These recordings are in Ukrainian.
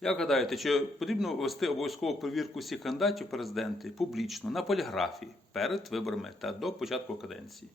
Як гадаєте, чи потрібно ввести обов'язкову перевірку всіх кандидатів президенти публічно на поліграфі перед виборами та до початку каденції?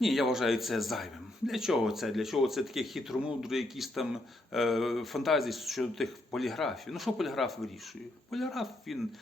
Ні, я вважаю це зайвим. Для чого це? Для чого це таке хитромудре, якісь там е, фантазії щодо тих поліграфів? Ну що поліграф вирішує? Поліграф він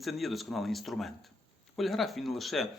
це не є досконалий інструмент. Поліграф він лише е,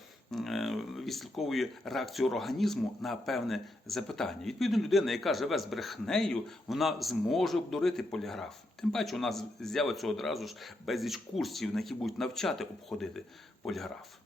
відслідковує реакцію організму на певне запитання. Відповідно, людина, яка живе з брехнею, вона зможе обдурити поліграф. Тим паче, у нас з'явиться одразу ж безліч курсів, на які будуть навчати обходити поліграф.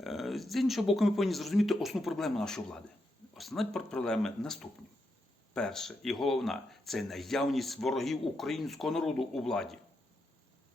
Е, З іншого боку, ми повинні зрозуміти основну проблему нашої влади. Основна пр- проблеми наступні. Перше і головна це наявність ворогів українського народу у владі,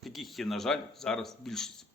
яких є, на жаль, зараз більшість.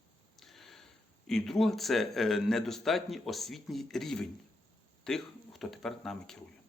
І друге це е, недостатній освітній рівень тих, хто тепер нами керує.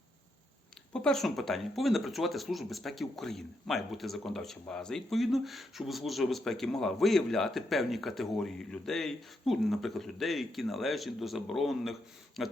По першому питанню повинна працювати Служба безпеки України. Має бути законодавча база, відповідно, щоб Служба безпеки могла виявляти певні категорії людей, ну, наприклад, людей, які належать до заборонених е,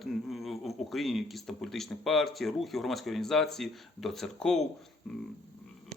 в Україні якісь там політичні партії, рухи, громадські організації, до церков.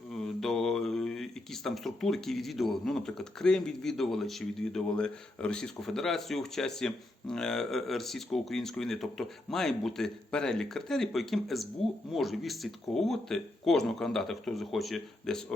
Е, До е, якісь там структур, які відвідували, ну, наприклад, Крим відвідували, чи відвідували Російську Федерацію в часі е, російсько-української війни. Тобто має бути перелік критерій, по яким СБУ може відслідковувати кожного кандидата, хто захоче десь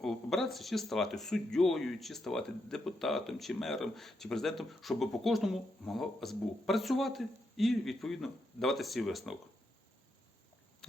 обратися, чи ставати суддєю, чи ставати депутатом, чи мером, чи президентом, щоб по кожному могло СБУ працювати і відповідно давати свій висновок.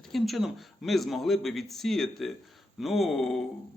Таким чином ми змогли би відсіяти, ну,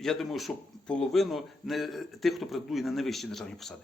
я думаю, що половину не, тих, хто претендує на найвищі державні посади.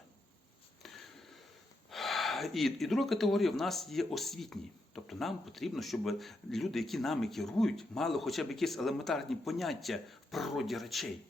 І, і друга категорія в нас є освітні. Тобто нам потрібно, щоб люди, які нами керують, мали хоча б якісь елементарні поняття в природі речей,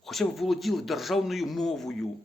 хоча б володіли державною мовою,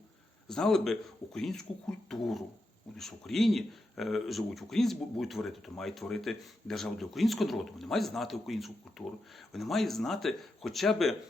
знали би українську культуру. Вони ж в Україні е, живуть, бу- будуть творити, то мають творити державу для українського народу. Вони мають знати українську культуру. Вони мають знати хоча б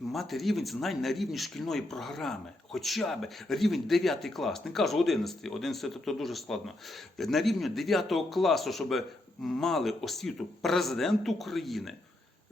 мати рівень знань на рівні шкільної програми, хоча б рівень 9 клас, не кажу 11, 11 то, то дуже складно. На рівні 9 класу, щоб мали освіту президент України,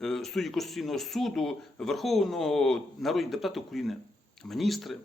е, судді Конституційного суду, Верховного народні депутати України, міністри.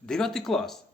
9 клас.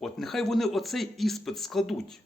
От нехай вони оцей іспит складуть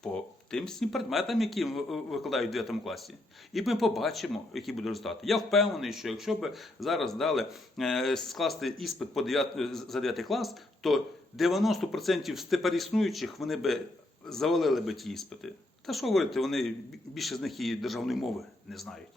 по тим всім предметам, які викладають в 9 класі. І ми побачимо, які будуть результати. Я впевнений, що якщо б зараз дали е, скласти іспит по 9, за 9 клас, то 90% з тепер існуючих вони би завалили би ті іспити. Та що говорити, вони більше з них і державної мови не знають.